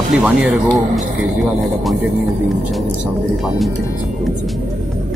roughly one year ago. Kejriwal had appointed me as the in charge of Delhi Parliamentary constituency.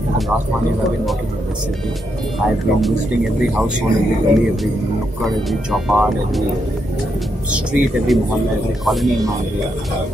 For the last one year, I've been working aggressively. I've been visiting every household, every gully, every nukkad, every chopar, every street, every mohalla, every colony in my area.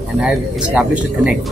And I've established a connect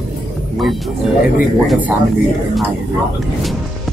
with uh, every voter family in my area.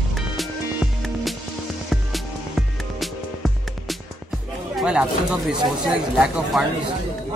Well, absence of resources, lack of funds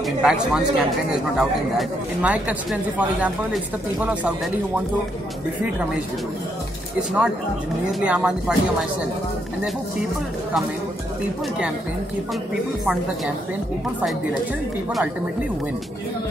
impacts one's campaign, there's no doubt in that. In my constituency, for example, it's the people of South Delhi who want to defeat Ramesh Bidhuri. It's not merely Aam Aadmi Party or myself. And therefore, people come in, people campaign, people people fund the campaign, people fight the election, people ultimately win.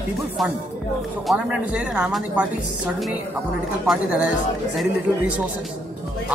People fund. So all I'm trying to say is that Aam Aadmi Party is certainly a political party that has very little resources.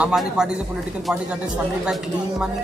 Aam Aadmi Party is a political party that is funded by clean money.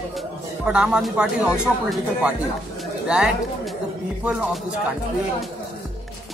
But Aam Aadmi Party is also a political party that the people of this country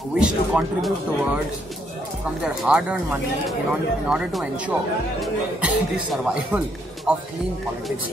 wish to contribute towards from their hard-earned money in order, in order to ensure the survival of clean politics.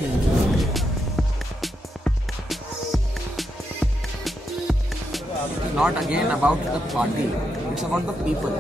It's not again about the party, it's about the people.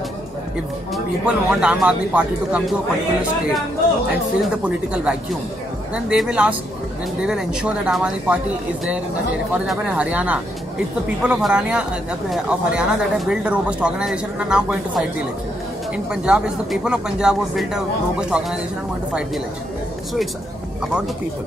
If people want Aam Aadmi Party to come to a particular state and fill the political vacuum, then they will ask, then they will ensure that Aam Party is there in that area. For example, in Haryana, it's the people of Haryana, uh, of Haryana that have built a robust organization and are now going to fight the election. In Punjab, it's the people of Punjab who have built a robust organization and are going to fight the election. So it's about the people.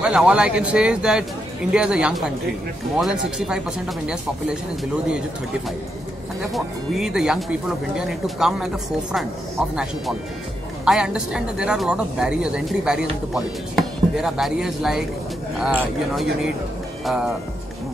Well, all I can say is that India is a young country. More than 65% of India's population is below the age of 35. And therefore, we, the young people of India, need to come at the forefront of national politics. I understand that there are a lot of barriers, entry barriers into politics. There are barriers like, uh, you know, you need uh,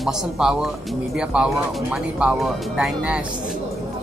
muscle power, media power, money power, dynasts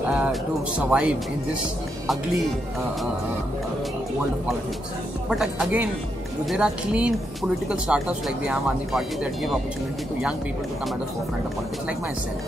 uh, to survive in this ugly uh, uh, world of politics. But again, there are clean political startups like the Aam Aadmi Party that give opportunity to young people to come at the forefront of politics, like myself.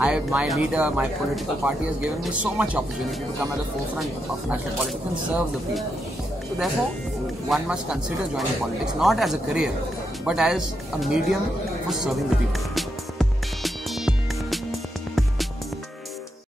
I, my leader, my political party has given me so much opportunity to come at the forefront of national politics and serve the people. So therefore, one must consider joining politics not as a career, but as a medium for serving the people.